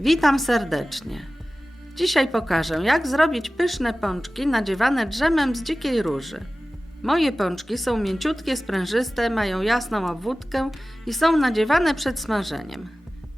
Witam serdecznie. Dzisiaj pokażę, jak zrobić pyszne pączki nadziewane drzemem z dzikiej róży. Moje pączki są mięciutkie, sprężyste, mają jasną obwódkę i są nadziewane przed smażeniem.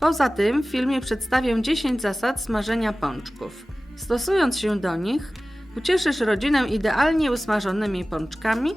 Poza tym w filmie przedstawię 10 zasad smażenia pączków. Stosując się do nich, ucieszysz rodzinę idealnie usmażonymi pączkami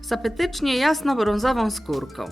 z apetycznie jasno-brązową skórką.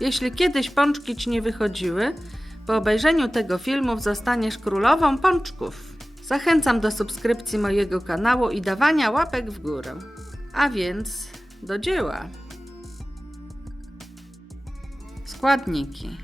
Jeśli kiedyś pączki ci nie wychodziły, po obejrzeniu tego filmu zostaniesz królową pączków. Zachęcam do subskrypcji mojego kanału i dawania łapek w górę. A więc do dzieła. Składniki.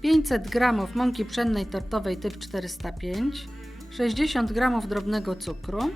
Pięćset gramów mąki pszennej tortowej typ 405, 60 gramów drobnego cukru,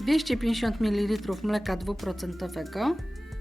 250 ml mleka 2%,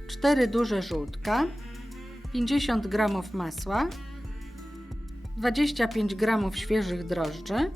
4 duże żółtka, 50 g masła, 25 g świeżych drożdży,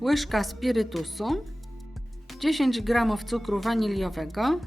łyżka spirytusu, 10 g cukru waniliowego,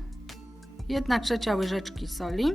1 trzecia łyżeczki soli,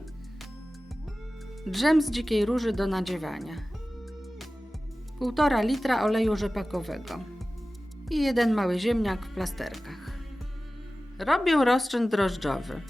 drzem z dzikiej róży do nadziewania, 1,5 litra oleju rzepakowego i jeden mały ziemniak w plasterkach. Robię rozczyn drożdżowy.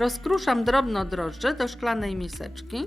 Rozkruszam drobno drożdże do szklanej miseczki.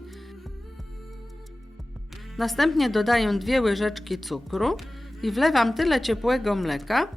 Następnie dodaję dwie łyżeczki cukru i wlewam tyle ciepłego mleka,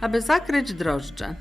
aby zakryć drożdże.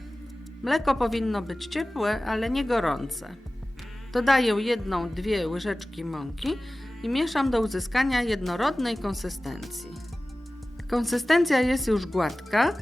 Mleko powinno być ciepłe, ale nie gorące. Dodaję jedną, dwie łyżeczki mąki i mieszam do uzyskania jednorodnej konsystencji. Konsystencja jest już gładka.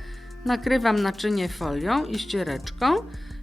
Nakrywam naczynie folią i ściereczką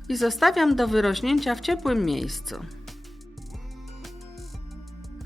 i zostawiam do wyrośnięcia w ciepłym miejscu.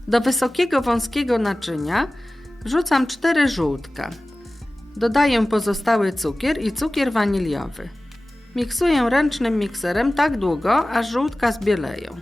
Do wysokiego wąskiego naczynia wrzucam 4 żółtka. Dodaję pozostały cukier i cukier waniliowy. Miksuję ręcznym mikserem tak długo, aż żółtka zbieleją.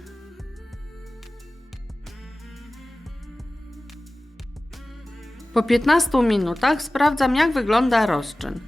Po 15 minutach sprawdzam jak wygląda rozczyn.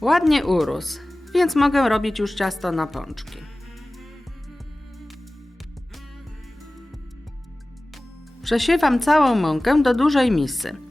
Ładnie urósł, więc mogę robić już ciasto na pączki. Przesiewam całą mąkę do dużej misy.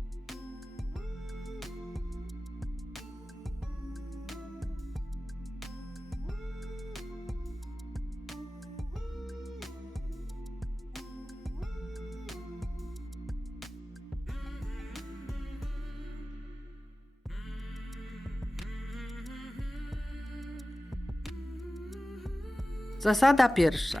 Zasada pierwsza.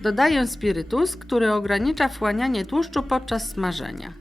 Dodaję spirytus, który ogranicza wchłanianie tłuszczu podczas smażenia.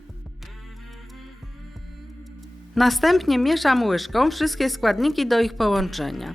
Następnie mieszam łyżką wszystkie składniki do ich połączenia.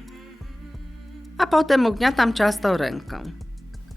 A potem ugniatam ciasto ręką.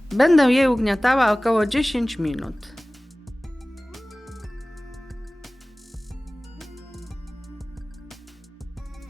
Będę je ugniatała około 10 minut.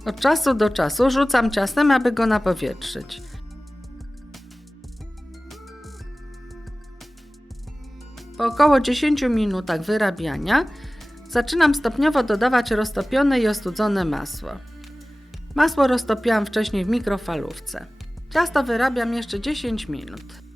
Od czasu do czasu rzucam ciastem, aby go napowietrzyć. Po około 10 minutach wyrabiania zaczynam stopniowo dodawać roztopione i ostudzone masło. Masło roztopiłam wcześniej w mikrofalówce. Ciasto wyrabiam jeszcze 10 minut.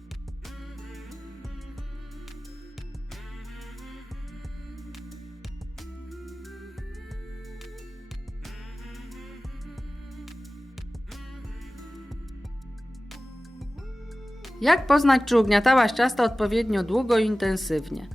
Jak poznać, czy ugniatałaś ciasto odpowiednio długo i intensywnie?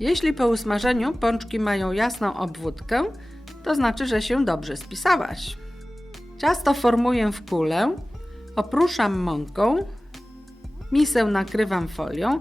Jeśli po usmażeniu pączki mają jasną obwódkę, to znaczy, że się dobrze spisałaś. Ciasto formuję w kulę, opruszam mąką, misę nakrywam folią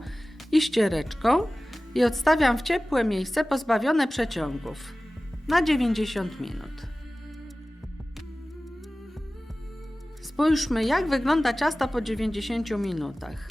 i ściereczką i odstawiam w ciepłe miejsce pozbawione przeciągów na 90 minut. Spójrzmy, jak wygląda ciasto po 90 minutach.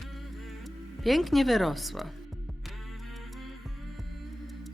Pięknie wyrosło.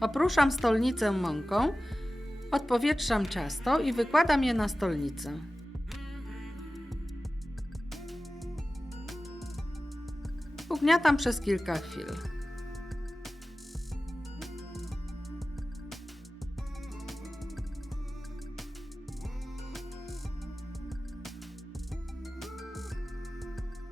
Opruszam stolnicę mąką, odpowietrzam ciasto i wykładam je na stolnicę. Ugniatam przez kilka chwil.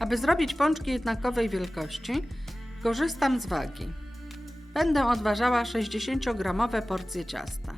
Aby zrobić pączki jednakowej wielkości, korzystam z wagi. Będę odważała 60-gramowe porcje ciasta.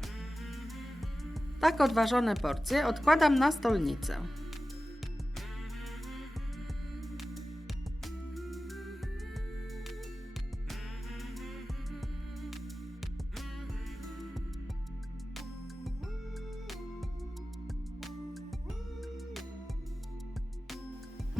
Tak odważone porcje odkładam na stolnicę.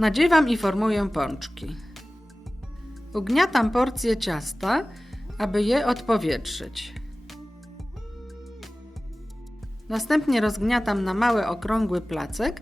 Nadziewam i formuję pączki. Ugniatam porcje ciasta, aby je odpowietrzyć. Następnie rozgniatam na mały okrągły placek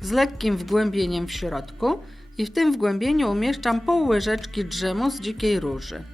z lekkim wgłębieniem w środku i w tym wgłębieniu umieszczam pół łyżeczki drzemu z dzikiej róży.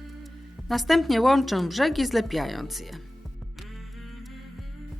Następnie łączę brzegi zlepiając je.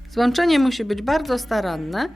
Złączenie musi być bardzo staranne,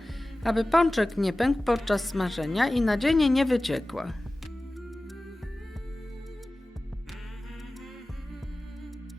aby pączek nie pękł podczas smażenia i nadzienie nie wyciekła.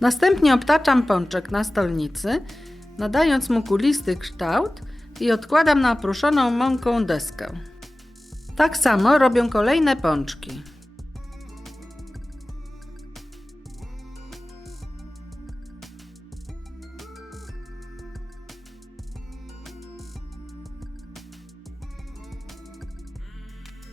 Następnie obtaczam pączek na stolnicy, nadając mu kulisty kształt i odkładam na opruszoną mąką deskę. Tak samo robię kolejne pączki.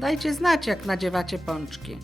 Dajcie znać, jak nadziewacie pączki.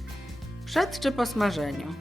Przed czy po smażeniu.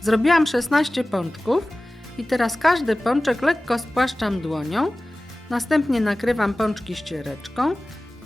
Zrobiłam 16 pączków i teraz każdy pączek lekko spłaszczam dłonią, następnie nakrywam pączki ściereczką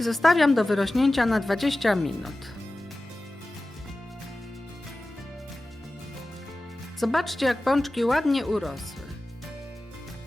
i zostawiam do wyrośnięcia na 20 minut. Zobaczcie, jak pączki ładnie urosły.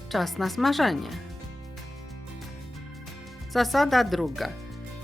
Czas na smażenie. Zasada druga.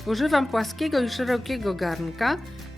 Używam płaskiego i szerokiego garnka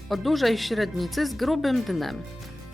o dużej średnicy z grubym dnem.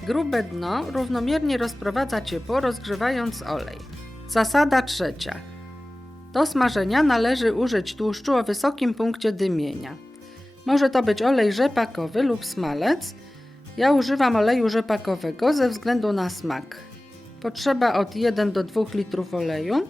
Grube dno równomiernie rozprowadza ciepło, rozgrzewając olej. Zasada trzecia. Do smażenia należy użyć tłuszczu o wysokim punkcie dymienia. Może to być olej rzepakowy lub smalec. Ja używam oleju rzepakowego ze względu na smak. Potrzeba od 1 do 2 litrów oleju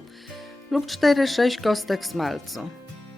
lub 4-6 kostek smalcu.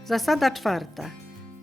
Zasada czwarta.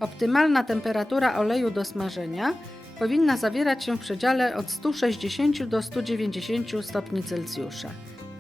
Optymalna temperatura oleju do smażenia powinna zawierać się w przedziale od 160 do 190 stopni Celsjusza.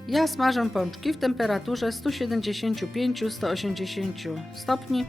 Ja smażę pączki w temperaturze 175-180 stopni,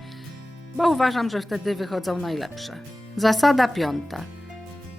bo uważam, że wtedy wychodzą najlepsze. Zasada piąta.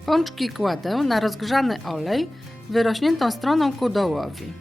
Pączki kładę na rozgrzany olej wyrośniętą stroną ku dołowi.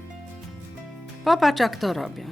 Popatrz jak to robię.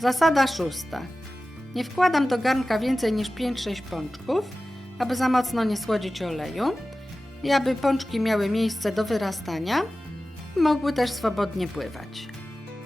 Zasada szósta. Nie wkładam do garnka więcej niż 5-6 pączków, aby za mocno nie słodzić oleju i aby pączki miały miejsce do wyrastania mogły też swobodnie pływać.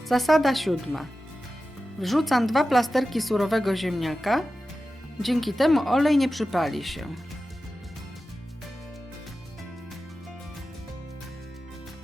Zasada siódma. Wrzucam dwa plasterki surowego ziemniaka, dzięki temu olej nie przypali się.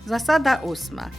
Zasada ósma.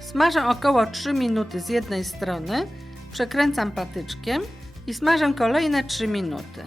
Smażę około 3 minuty z jednej strony, przekręcam patyczkiem i smażę kolejne 3 minuty.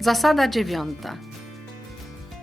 Zasada dziewiąta.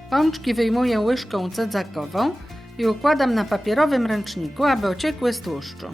Pączki wyjmuję łyżką cedzakową i układam na papierowym ręczniku, aby ociekły z tłuszczu.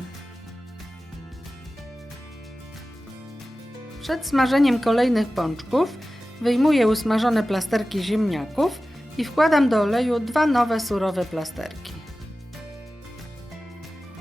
Przed smażeniem kolejnych pączków Wyjmuję usmażone plasterki ziemniaków i wkładam do oleju dwa nowe surowe plasterki.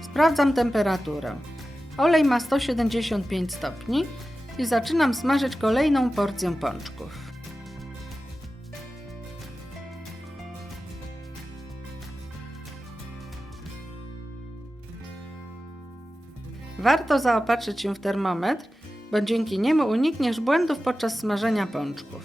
Sprawdzam temperaturę. Olej ma 175 stopni i zaczynam smażyć kolejną porcję pączków. Warto zaopatrzyć się w termometr, bo dzięki niemu unikniesz błędów podczas smażenia pączków.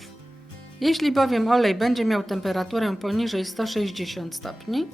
Jeśli bowiem olej będzie miał temperaturę poniżej 160 stopni,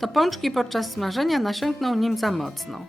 to pączki podczas smażenia nasiąkną nim za mocno.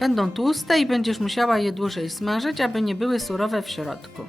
Będą tłuste i będziesz musiała je dłużej smażyć, aby nie były surowe w środku.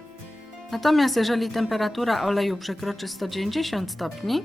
Natomiast jeżeli temperatura oleju przekroczy 190 stopni,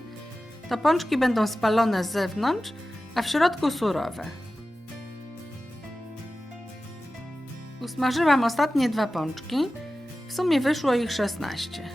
to pączki będą spalone z zewnątrz, a w środku surowe. Usmażyłam ostatnie dwa pączki. W sumie wyszło ich 16.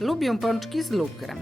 Lubię pączki z lukrem.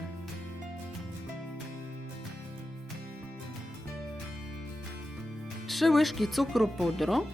Trzy łyżki cukru pudru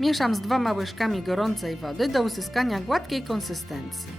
mieszam z dwoma łyżkami gorącej wody do uzyskania gładkiej konsystencji.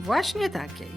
Właśnie takiej.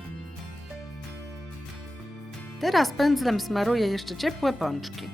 Teraz pędzlem smaruję jeszcze ciepłe pączki.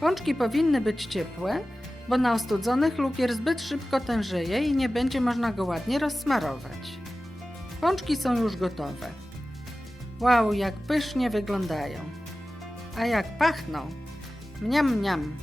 Pączki powinny być ciepłe, bo na ostudzonych lukier zbyt szybko tężeje i nie będzie można go ładnie rozsmarować. Pączki są już gotowe. Wow, jak pysznie wyglądają. A jak pachną. Mniam, mniam.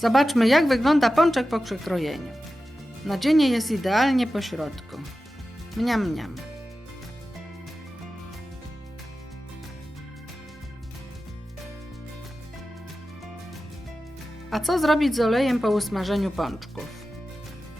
Zobaczmy, jak wygląda pączek po przekrojeniu. Nadzienie jest idealnie po środku. Mniam, mniam. A co zrobić z olejem po usmażeniu pączków?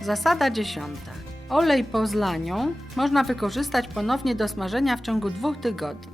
Zasada dziesiąta. Olej po zlaniu można wykorzystać ponownie do smażenia w ciągu dwóch tygodni.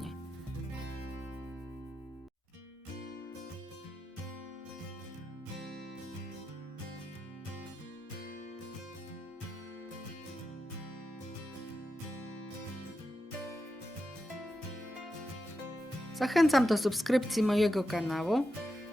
Zachęcam do subskrypcji mojego kanału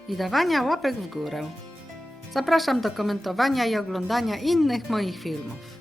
i dawania łapek w górę. Zapraszam do komentowania i oglądania innych moich filmów.